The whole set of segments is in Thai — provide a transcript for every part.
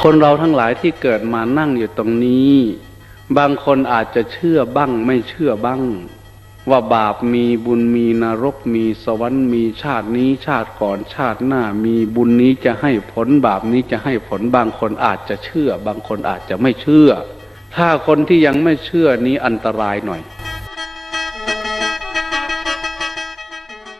คนเราทั้งหลายที่เกิดมานั่งอยู่ตรงนี้ บางคนอาจจะเชื่อบ้างไม่เชื่อบ้าง ว่าบาปมีบุญมีนรกมีสวรรค์มีชาตินี้ชาติก่อนชาติหน้ามีบุญนี้จะให้ผลบาปนี้จะให้ผลบางคนอาจจะเชื่อ บางคนอาจจะไม่เชื่อ ถ้าคนที่ยังไม่เชื่อนี้อันตรายหน่อย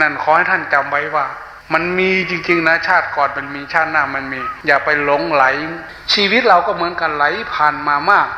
นั่นขอให้ท่านจำไว้ว่า มันมีจริงๆนะชาติก่อนมันมีชาติหน้ามันมี อย่าไปหลงไหล ชีวิตเราก็เหมือนกันไหลผ่านมามาก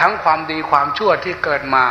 ทั้งความดีความชั่วที่เกิดมา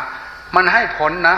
มันให้ผลนะ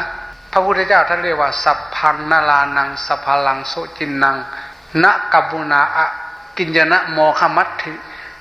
พระพุทธเจ้าท่านเรียกว่า สัพพังนาลานังสัพพลังโสจินนังณกับุนาอะกินยนะโมคมัตถิ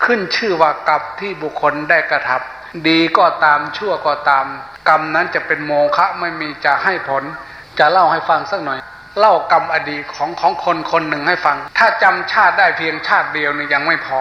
ขึ้นชื่อว่ากับที่บุคคลได้กระทำดีก็ตามชั่วก็ตาม กรรมนั้นจะเป็นโมฆะไม่มีจะให้ผล จะเล่าให้ฟังสักหน่อย เล่ากรรมอดีตของของคนคนหนึ่งให้ฟัง ถ้าจำชาติได้เพียงชาติเดียวนี่ยังไม่พอ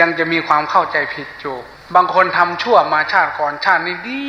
ยังจะมีความเข้าใจผิดอยู่บางคนทำชั่วมาชาติก่อนชาตินี้ดี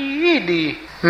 ดี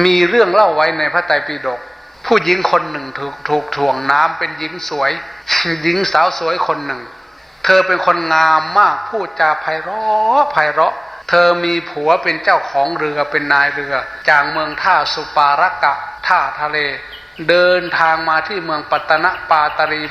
มีเรื่องเล่าไว้ในพระไตรปิฎกผู้หญิงคนหนึ่งถูกถูกถ่วงน้ำเป็นหญิงสวย หญิงสาวสวยคนหนึ่ง เธอเป็นคนงามมากพูดจาไพเราะไพเราะ เธอมีผัวเป็นเจ้าของเรือเป็นนายเรือ จากเมืองท่าสุปารกะท่าทะเล เดินทางมาที่เมืองปัตตนะปาตรี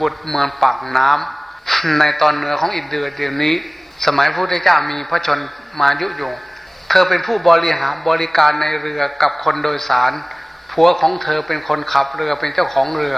บุตรเมืองปากน้ำในตอนเหนือของอินเดียเดี๋ยวนี้ สมัยพระพุทธเจ้ามีพระชนมายุยง เธอเป็นผู้บริหารบริการในเรือกับคนโดยสารผัวของเธอเป็นคนขับเรือเป็นเจ้าของเรือ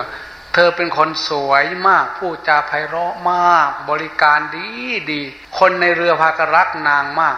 เธอเป็นคนสวยมากพูดจาไพเราะมาก บริการดีดี คนในเรือพากันรักนางมาก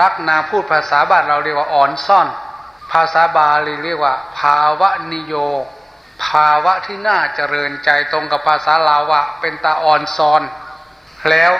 รักนางพูดภาษาบ้านเราเรียกว่าอ่อนซ่อนาษาบาลีเรียกว่า ภาวะนิโย ภาวะที่น่าเจริญใจตรงกับภาษาลาวะ เป็นตาอ่อนซอน แล้ว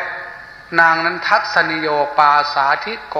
นางนั้นทัศนิโยปาสาธิโก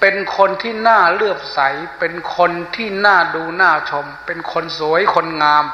เป็นคนที่น่าเลือบใส เป็นคนที่น่าดูน่าชม เป็นคนสวยคนงาม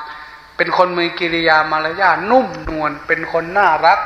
เป็นคนมีกิริยามารยานุ่มนวล เป็นคนน่ารัก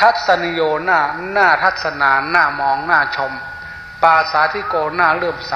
ทัศนิโยหน้าหน้าทัศนาหน้ามองหน้าชม ปาสาธิโกหน้าเลือมใส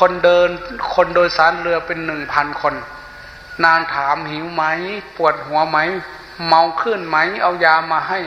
คนเดินคนโดยสารเรือเป็นหนึ่งพันคน นางถามหิวไหม ปวดหัวไหม เมาขึ้นไหม เอายามาให้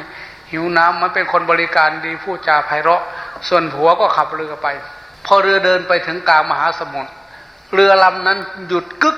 หิวน้ำมันเป็นคนบริการดีพูดจาไพเราะ ส่วนผัวก็ขับเรือไป พอเรือเดินไปถึงกลางมหาสมุทรเรือลำนั้นหยุดกึก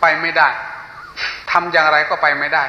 ไปไม่ได้ทำอย่างไรก็ไปไม่ได้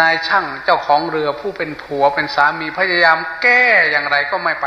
นายช่างเจ้าของเรือผู้เป็นผัวเป็นสามีพยายามแก้อย่างไรก็ไม่ไป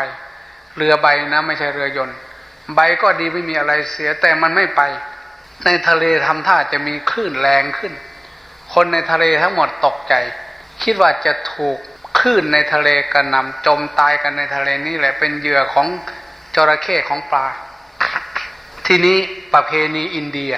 เรือใบนะไม่ใช่เรือยนต์ ใบก็ดีไม่มีอะไรเสียแต่มันไม่ไป ในทะเลทำท่าจะมีคลื่นแรงขึ้น คนในทะเลทั้งหมดตกใจ คิดว่าจะถูกคลื่นในทะเลกระหนำจมตายกันในทะเลนี่แหละเป็นเหยื่อของจระเข้ของปลา ทีนี้ประเพณีอินเดีย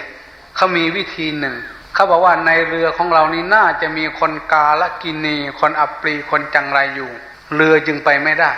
เขามีวิธีหนึ่งเขาบอกว่าในเรือของเรานี้น่าจะมีคนกาละกินี คนอัปรีคนจังไรอยู่ เรือจึงไปไม่ได้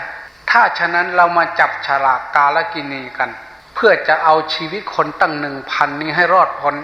ถ้าฉะนั้นเรามาจับฉลากกาลกินีกัน เพื่อจะเอาชีวิตคนตั้งหนึ่งพันนี้ให้รอดพ้น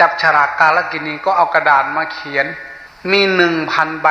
จับฉลากกาลกินีก็เอากระดาษมาเขียน มีหนึ่งพันใบ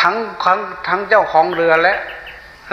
ทั้งทั้งทั้งเจ้าของเรือและ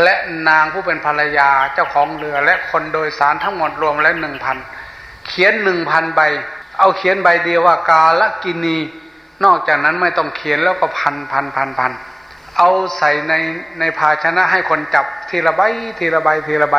และนางผู้เป็นภรรยาเจ้าของเรือและคนโดยสารทั้งหมดรวมแล้วหนึ่งพันเขียนหนึ่งพันใบ เอาเขียนใบเดียวว่ากาลกินี นอกจากนั้นไม่ต้องเขียนแล้วก็พันพันพันพัน เอาใส่ในในภาชนะให้คนจับทีละใบทีละใบทีละใบ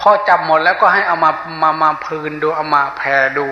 พอจับหมดแล้วก็ให้เอามามามาพืนดูเอามาแผ่ดู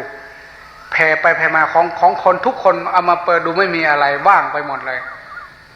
แผ่ไปแผ่มาของของคนทุกคนเอามาเปิดดูไม่มีอะไรว่างไปหมดเลย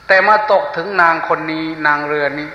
แต่มาตกถึงนางคนนี้นางเรือนี้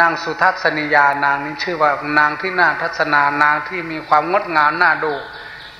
นางสุทัศนียานางนี้ชื่อว่านางที่น่าทัศนานางที่มีความงดงามน่าดู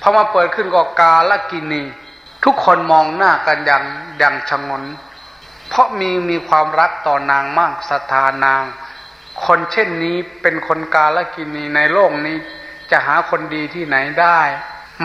พอมาเปิดขึ้นก็กาลกินีทุกคนมองหน้ากันอย่างอย่างชงน เพราะมีมีความรักต่อนางมากศรัทธานาง คนเช่นนี้เป็นคนกาลกินีในโลกนี้ จะหาคนดีที่ไหนได้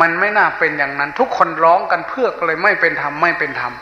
มันไม่น่าเป็นอย่างนั้น ทุกคนร้องกันเพื่อเลยไม่เป็นธรรมไม่เป็นธรรม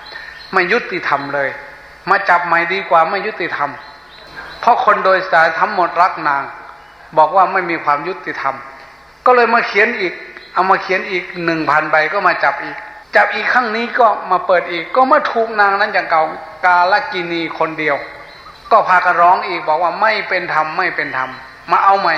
ไม่ยุติธรรมเลย มาจับใหม่ดีกว่าไม่ยุติธรรม เพราะคนโดยสารทั้งหมดรักนาง บอกว่าไม่มีความยุติธรรม ก็เลยมาเขียนอีก เอามาเขียนอีกหนึ่งพันใบก็มาจับอีก จับอีกครั้งนี้ก็มาเปิดอีก ก็มาถูกนางนั้นอย่างเก่ากาลกินีคนเดียว ก็พากันร้องอีกบอกว่าไม่เป็นธรรมไม่เป็นธรรมมาเอาใหม่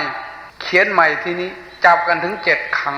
เขียนใหม่ทีนี้ จับกันถึงเจ็ดครั้ง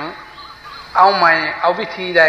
เอาใหม่ เอาวิธีใด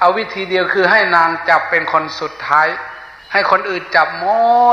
เอาวิธีเดียวคือให้นางจับเป็นคนสุดท้าย ให้คนอื่นจับหม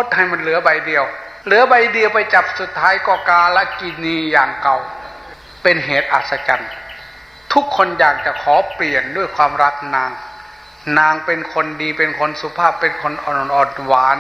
ดให้มันเหลือใบเดียว เหลือใบเดียวไปจับสุดท้ายก็กาลกินีอย่างเก่า เป็นเหตุอัศจรรย์ ทุกคนอยากจะขอเปลี่ยนด้วยความรักนาง นางเป็นคนดีเป็นคนสุภาพเป็นคนอ่อนอ่อนหวาน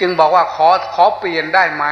จึงบอกว่าขอขอเปลี่ยนได้ไหม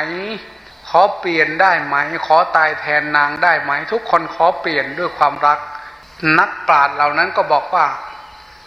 ขอเปลี่ยนได้ไหม ขอตายแทนนางได้ไหม ทุกคนขอเปลี่ยนด้วยความรัก นักปราชญ์เหล่านั้นก็บอกว่า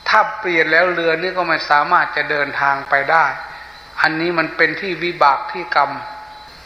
ถ้าเปลี่ยนแล้วเรือนี่ก็ไม่สามารถจะเดินทางไปได้ อันนี้มันเป็นที่วิบากที่กรรม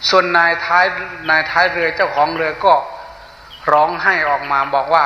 ส่วนนายท้ายนายท้ายเรือเจ้าของเรือก็ ร้องไห้ออกมาบอกว่า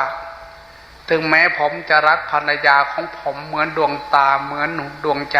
ถึงแม้ผมจะรักภรรยาของผมเหมือนดวงตาเหมือนดวงใจ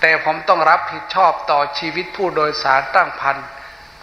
แต่ผมต้องรับผิดชอบต่อชีวิตผู้โดยสารตั้งพัน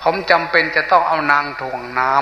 ผมจำเป็นจะต้องเอานางถ่วงน้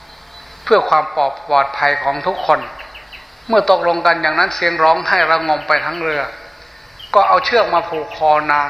ำเพื่อความปลอดปลอดภัยของทุกคน เมื่อตกลงกันอย่างนั้นเสียงร้องไห้ระงมไปทั้งเรือ ก็เอาเชือกมาผูกคอนาง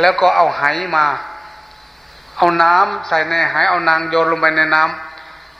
แล้วก็เอาไหมา เอาน้ำใส่ในไหเอานางโยนลงไปในน้ำ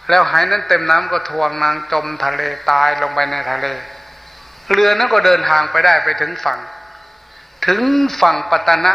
แล้วไหนั้นเต็มน้ำก็ทวงนางจมทะเลตายลงไปในทะเล เรือนั้นก็เดินทางไปได้ไปถึงฝั่ง ถึงฝั่งปัตตนะ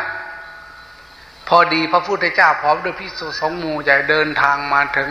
พอดีพระพุทธเจ้าพร้อมด้วยพิสุสงหมู่ใหญ่เดินทางมาถึง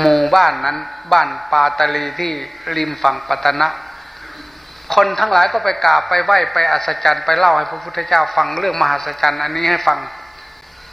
หมู่บ้านนั้น บ้านปาตาลีที่ริมฝั่งปัตตนะ คนทั้งหลายก็ไปกราบไปไหว้ไปอัศจรรย์ไปเล่าให้พระพุทธเจ้าฟังเรื่องมหัศจรรย์ อันนี้ให้ฟัง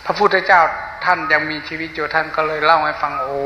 พระพุทธเจ้า ท่านยังมีชีวิตอยู่ท่านก็เลยเล่าให้ฟังโอ้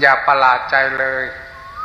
อย่าประหลาดใจเลย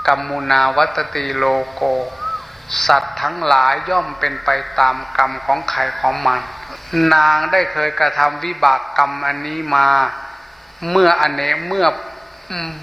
กัมมุนาวัตติโลโก สัตว์ทั้งหลายย่อมเป็นไปตามกรรมของใครของมัน นางได้เคยกระทำวิบากกรรมอันนี้มา เมื่ออเนกเมื่อ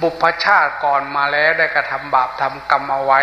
บุพชาติก่อนมาแล้วได้กระทำบาปทำกรรมเอาไว้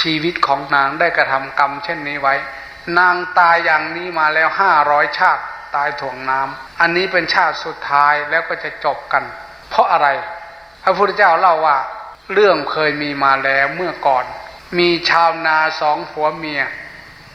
ชีวิตของนางได้กระทำกรรมเช่นนี้ไว้ นางตายอย่างนี้มาแล้วห้าร้อยชาติ ตายถ่วงน้ำอันนี้เป็นชาติสุดท้ายแล้วก็จะจบกัน เพราะอะไร พระพุทธเจ้าเล่าว่า เรื่องเคยมีมาแล้วเมื่อก่อน มีชาวนาสองผัวเมีย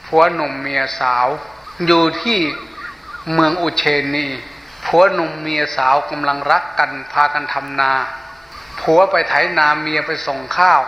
ผัวหนุ่มเมียสาว อยู่ที่เมืองอุเชนีผัวหนุ่มเมียสาวกำลังรักกันพากันทำนาผัวไปไถนาเมียไปส่งข้าว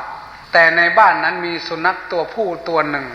แต่ในบ้านนั้นมีสุนัขตัวผู้ตัวหนึ่ง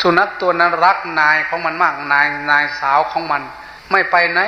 สุนัขตัวนั้นรักนายของมันมากนายนายสาวของมัน ไม่ไปไหน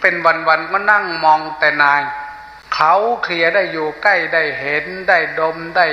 เป็นวันๆก็นั่งมองแต่นาย เขาเคลียร์ได้อยู่ใกล้ได้เห็นได้ดมได้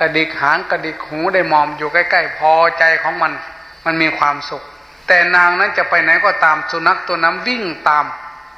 กระดิกหางกระดิกหูได้มองอยู่ใกล้ๆพอใจของมัน มันมีความสุข แต่นางนั้นจะไปไหนก็ตามสุนัขตัวนั้นวิ่งตาม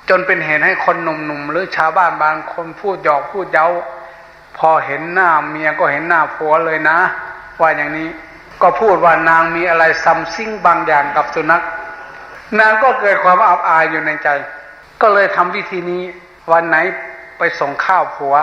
จนเป็นเหตุให้คนหนุ่มๆหรือชาวบ้านบางคนพูดหยอกพูดเย้า พอเห็นหน้าเมียก็เห็นหน้าผัวเลยนะ ว่าอย่างนี้ก็พูดว่านางมีอะไรซัมซิ่งบางอย่างกับสุนัข นางก็เกิดความอับอายอยู่ในใจ ก็เลยทำวิธีนี้ วันไหนไปส่งข้าวผัว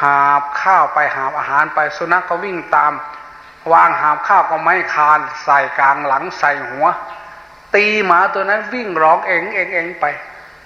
หาบข้าวไปหาบอาหารไปสุนัขก็วิ่งตาม วางหาบข้าวก็ไม่คาน ใส่กลางหลังใส่หัว ตีหมาตัวนั้นวิ่งร้องเองเองเองไป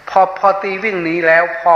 พอพอตีวิ่งหนีแล้วพอ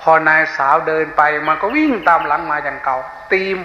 พอนายสาวเดินไป มันก็วิ่งตามหลังมาอย่างเก่า ตีม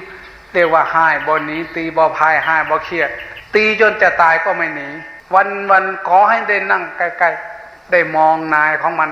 เรียกว่าหายบนนี้ ตีบอพายหายบอเครียด ตีจนจะตายก็ไม่หนี วันวันขอให้ได้นั่งใกล้ๆได้มองนายของมัน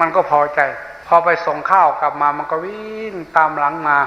มันก็พอใจ พอไปส่งข้าวกลับมามันก็วิ่งตามหลังมา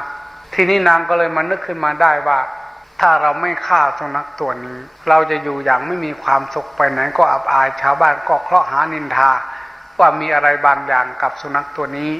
ทีนี้นางก็เลยมานึกขึ้นมาได้ว่า ถ้าเราไม่ฆ่าสุนัขตัวนี้ เราจะอยู่อย่างไม่มีความสุขไปไหนก็อับอายชาวบ้านก็เคราะหานินทา ว่ามีอะไรบางอย่างกับสุนัขตัวนี้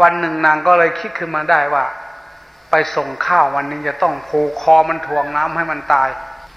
วันหนึ่งนางก็เลยคิดขึ้นมาได้ว่า ไปส่งข้าววันนี้จะต้องผูกคอมันถ่วงน้ำให้มันตาย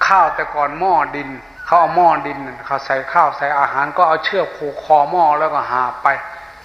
ข้าวแต่ก่อนหม้อดิน เขาเอาหม้อดินเขาใส่ข้าวใส่อาหารก็เอาเชือกผูกคอหม้อแล้วก็หาไป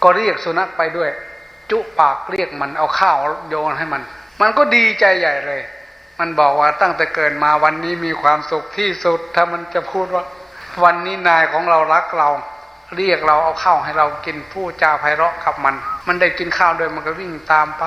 ก็เรียกสุนัขไปด้วย จุปากเรียกมันเอาข้าวโยนให้มัน มันก็ดีใจใหญ่เลย มันบอกว่าตั้งแต่เกิดมาวันนี้มีความสุขที่สุด ถ้ามันจะพูดว่า วันนี้นายของเรารักเรา เรียกเราเอาข้าวให้เรากินผู้จาไพเราะกับมัน มันได้กินข้าวด้วยมันก็วิ่งตามไป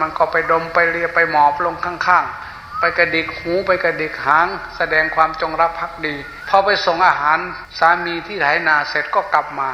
มันก็ไปดมไปเลียไปหมอบลงข้างๆไปกระดิกหูไปกระดิกหาง แสดงความจงรักภักดี พอไปส่งอาหารสามีที่ไถนาเสร็จก็กลับมา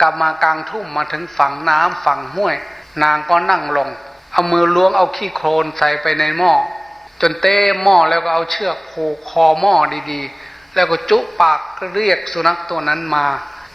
กลับมากลางทุ่งมาถึงฝั่งน้ำฝั่งห้วย นางก็นั่งลง เอามือล้วงเอาขี้โคลนใส่ไปในหม้อจนเต้หม้อแล้วก็เอาเชือกผูกคอหม้อดีๆ แล้วก็จุปากเรียกสุนัขตัวนั้นมา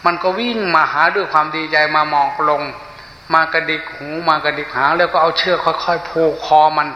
มันก็วิ่งมาหาด้วยความดีใจมามองลง มากระดิกหูมากระดิกหางแล้วก็เอาเชือกค่อยๆผูกคอมัน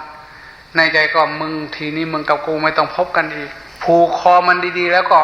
ในใจก็มึงทีนี้มึงกับกูไม่ต้องพบกันอีก ผูกคอมันดีๆ แล้วก็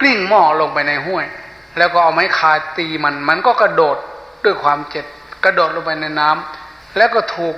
กลิ้งหม้อลงไปในห้วย แล้วก็เอาไม้คายตีมัน มันก็กระโดดด้วยความเจ็บกระโดดลงไปในน้ำแล้วก็ถูก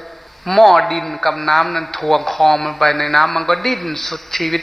หม้อดินกับน้ำนั้นทวงคอมันไปในน้ำมันก็ดิ้นสุดชีวิต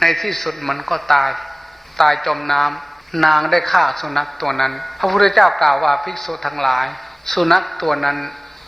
ในที่สุดมันก็ตาย ตายจมน้ำนางได้ฆ่าสุนัขตัวนั้น พระพุทธเจ้ากล่าวว่าภิกษุทั้งหลาย สุนัขตัวนั้น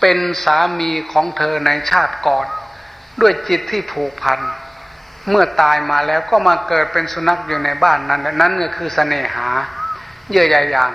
เป็นสามีของเธอในชาติก่อน ด้วยจิตที่ผูกพัน เมื่อตายมาแล้วก็มาเกิดเป็นสุนัขอยู่ในบ้านนั้น นั่นก็คือเสน่หา เยื่อใยอย่าง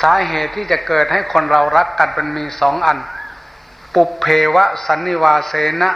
สาเหตุที่จะเกิดให้คนเรารักกันมันมีสองอัน ปุเพวะสันนิวาเสนะ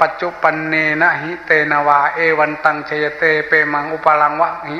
ปัจจุปันเนนะหิเตนวา เอวันตังเชยเตเปมังอุปลังวะหิ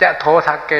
จะโททะเก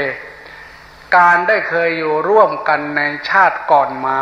การได้เคยอยู่ร่วมกันในชาติก่อนมา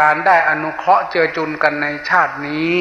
การได้อนุเคราะห์เจือจุนกันในชาตินี้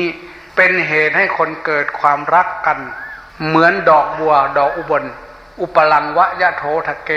เป็นเหตุให้คนเกิดความรักกัน เหมือนดอกบัวดอกอุบล อุปลังวะยะโททะเก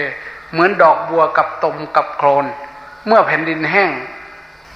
เหมือนดอกบัวกับตมกับโคลน เมื่อแผ่นดินแห้ง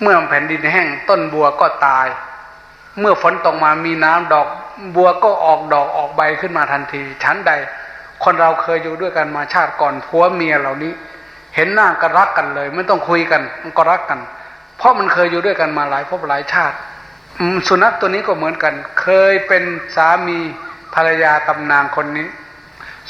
เมื่อแผ่นดินแห้ง ต้นบัวก็ตาย เมื่อฝนตกมามีน้ำดอกบัวก็ออกดอกออกใบขึ้นมาทันทีชั้นใด คนเราเคยอยู่ด้วยกันมาชาติก่อนผัวเมียเหล่านี้ เห็นหน้าก็รักกันเลย ไม่ต้องคุยกันมันก็รักกัน เพราะมันเคยอยู่ด้วยกันมาหลายภพหลายชาติ สุนัขตัวนี้ก็เหมือนกัน เคยเป็นสามีภรรยากับนางคนนี้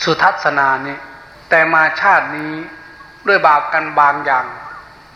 สุทัศนานี้ แต่มาชาตินี้ด้วยบาปกันบางอย่าง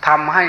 ทำให้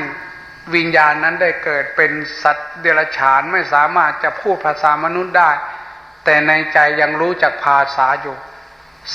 วิญญาณนั้นได้เกิดเป็นสัตว์เดรัจฉานไม่สามารถจะพูดภาษามนุษย์ได้ แต่ในใจยังรู้จักภาษาอยู่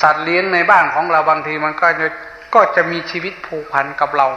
สัตว์เลี้ยงในบ้านของเราบางทีมันก็จะก็จะมีชีวิตผูกพันกับเรา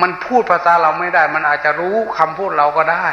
มันพูดภาษาเราไม่ได้ มันอาจจะรู้คำพูดเราก็ได้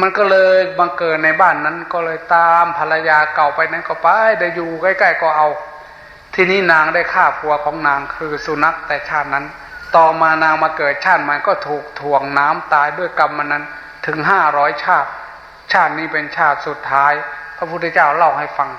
มันก็เลยบังเกิดในบ้านนั้นก็เลยตามภรรยาเก่าไปนั้นก็ไปได้อยู่ใกล้ๆก็เอา ที่นี้นางได้ฆ่าผัวของนางคือสุนัขแต่ชาตินั้น ต่อมานางมาเกิดชาติใหม่ก็ถูกถ่วงน้ำตายด้วยกรรมมันนั้นถึงห้าร้อยชาติ ชาตินี้เป็นชาติสุดท้าย พระพุทธเจ้าเล่าให้ฟัง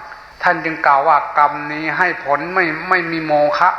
ท่านจึงกล่าวว่ากรรมนี้ให้ผลไม่ไม่มีโมฆะ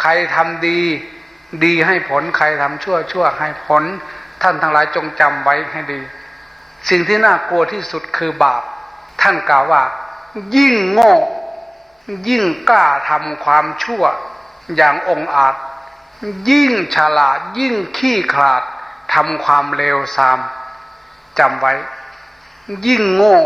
ใครทำดี ดีให้ผลใครทำชั่วชั่วให้ผล ท่านทั้งหลายจงจำไว้ให้ดี สิ่งที่น่ากลัวที่สุดคือบาป ท่านกล่าวว่า ยิ่งโง่ ยิ่งกล้าทำความชั่วอย่างองอาจ ยิ่งฉลาด ยิ่งขี้ขลาดทำความเลวทรามจำไว้ ยิ่งโง่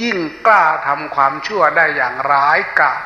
ยิ่งกล้าทำความชั่วได้อย่างร้ายกาจ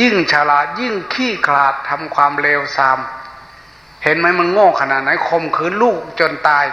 ยิ่งฉลาด ยิ่งขี้ขลาดทำความเลวทราม เห็นไหมมันโง่ขนาดไหนคมคืนลูกจนตาย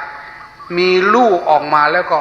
มีลูกออกมาแล้วก็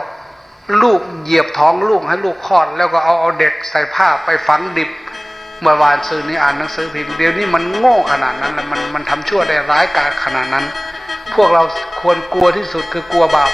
ลูกเหยียบท้องลูกให้ลูกคลอด แล้วก็เอาเอาเด็กใส่ผ้าไปฝังดิบ เมื่อวานซื้อนี้อ่านหนังสือพิมพ์เดี๋ยวนี้มันโง่ขนาดนั้นแล้วมันมันทำชั่วได้ร้ายกาจขนาดนั้น พวกเราควรกลัวที่สุดคือกลัวบาป